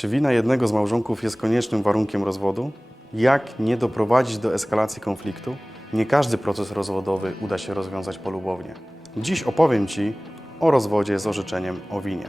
Czy wina jednego z małżonków jest koniecznym warunkiem rozwodu? Jak nie doprowadzić do eskalacji konfliktu? Nie każdy proces rozwodowy uda się rozwiązać polubownie. Dziś opowiem Ci o rozwodzie z orzeczeniem o winie.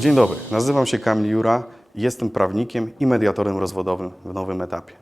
Dzień dobry, nazywam się Kamil Jura jestem prawnikiem i mediatorem rozwodowym w nowym etapie.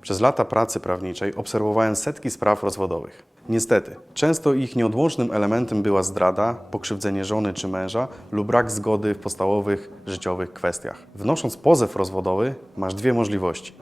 Przez lata pracy prawniczej obserwowałem setki spraw rozwodowych. Niestety, często ich nieodłącznym elementem była zdrada, pokrzywdzenie żony czy męża lub brak zgody w podstawowych życiowych kwestiach. Wnosząc pozew rozwodowy, masz dwie możliwości.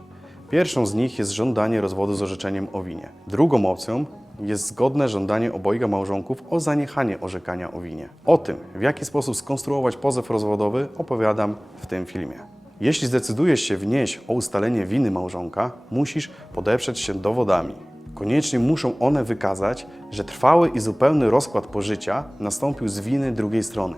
Pierwszą z nich jest żądanie rozwodu z orzeczeniem o winie. Drugą opcją jest zgodne żądanie obojga małżonków o zaniechanie orzekania o winie. O tym, w jaki sposób skonstruować pozew rozwodowy, opowiadam w tym filmie. Jeśli zdecydujesz się wnieść o ustalenie winy małżonka, musisz podeprzeć się dowodami. Koniecznie muszą one wykazać, że trwały i zupełny rozkład pożycia nastąpił z winy drugiej strony.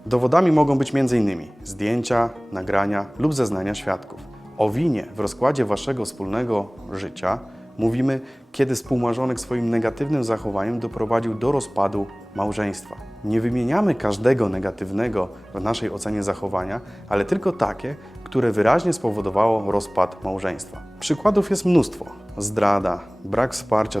Dowodami mogą być m.in. zdjęcia, nagrania lub zeznania świadków. O winie w rozkładzie waszego wspólnego życia mówimy, kiedy współmarzonek swoim negatywnym zachowaniem doprowadził do rozpadu małżeństwa. Nie wymieniamy każdego negatywnego w naszej ocenie zachowania, ale tylko takie, które wyraźnie spowodowało rozpad małżeństwa. Przykładów jest mnóstwo: zdrada, brak wsparcia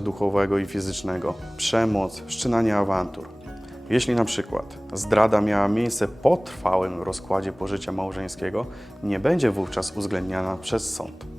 duchowego i fizycznego, przemoc, wszczynanie awantur. Jeśli na przykład zdrada miała miejsce po trwałym rozkładzie pożycia małżeńskiego, nie będzie wówczas uwzględniana przez sąd.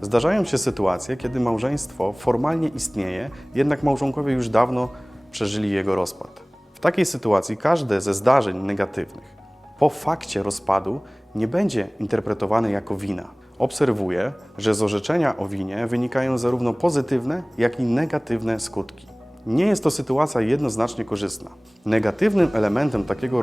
Zdarzają się sytuacje, kiedy małżeństwo formalnie istnieje, jednak małżonkowie już dawno przeżyli jego rozpad. W takiej sytuacji każde ze zdarzeń negatywnych po fakcie rozpadu nie będzie interpretowane jako wina. Obserwuję, że z orzeczenia o winie wynikają zarówno pozytywne, jak i negatywne skutki. Nie jest to sytuacja jednoznacznie korzystna. Negatywnym elementem takiego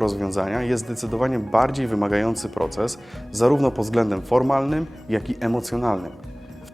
rozwiązania jest zdecydowanie bardziej wymagający proces, zarówno pod względem formalnym, jak i emocjonalnym.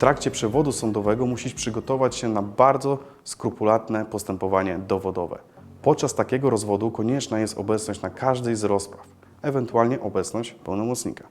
Trakcie przewodu sądowego musisz przygotować się na bardzo skrupulatne postępowanie dowodowe. Podczas takiego rozwodu konieczna jest obecność na każdej z rozpraw, ewentualnie obecność pełnomocnika,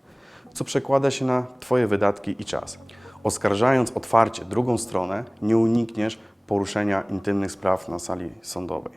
co przekłada się na Twoje wydatki i czas. Oskarżając otwarcie drugą stronę, nie unikniesz poruszenia intymnych spraw na sali sądowej,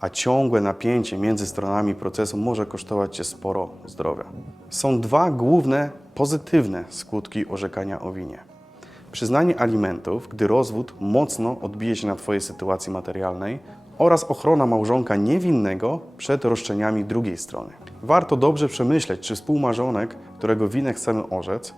a ciągłe napięcie między stronami procesu może kosztować Cię sporo zdrowia. Są dwa główne pozytywne skutki orzekania o winie. Przyznanie alimentów, gdy rozwód mocno odbije się na Twojej sytuacji materialnej oraz ochrona małżonka niewinnego przed roszczeniami drugiej strony. Warto dobrze przemyśleć, czy współmarzonek, którego winę chcemy orzec,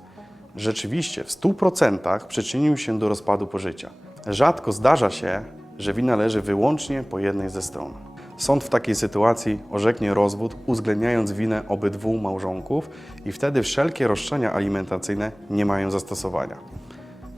rzeczywiście w 100% przyczynił się do rozpadu pożycia. Rzadko zdarza się, że wina leży wyłącznie po jednej ze stron. Sąd w takiej sytuacji orzeknie rozwód, uwzględniając winę obydwu małżonków i wtedy wszelkie roszczenia alimentacyjne nie mają zastosowania.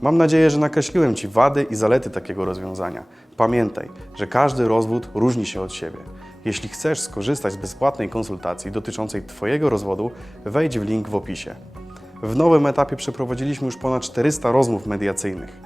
Mam nadzieję, że nakreśliłem Ci wady i zalety takiego rozwiązania. Pamiętaj, że każdy rozwód różni się od siebie. Jeśli chcesz skorzystać z bezpłatnej konsultacji dotyczącej Twojego rozwodu, wejdź w link w opisie. W nowym etapie przeprowadziliśmy już ponad 400 rozmów mediacyjnych.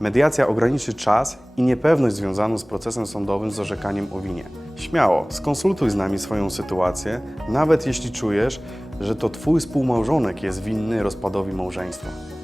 Mediacja ograniczy czas i niepewność związaną z procesem sądowym z orzekaniem o winie. Śmiało, skonsultuj z nami swoją sytuację, nawet jeśli czujesz, że to Twój współmałżonek jest winny rozpadowi małżeństwa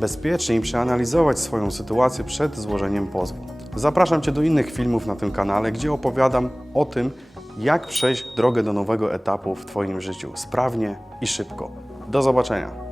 bezpieczniej przeanalizować swoją sytuację przed złożeniem pozwu. Zapraszam Cię do innych filmów na tym kanale, gdzie opowiadam o tym, jak przejść drogę do nowego etapu w Twoim życiu sprawnie i szybko. Do zobaczenia!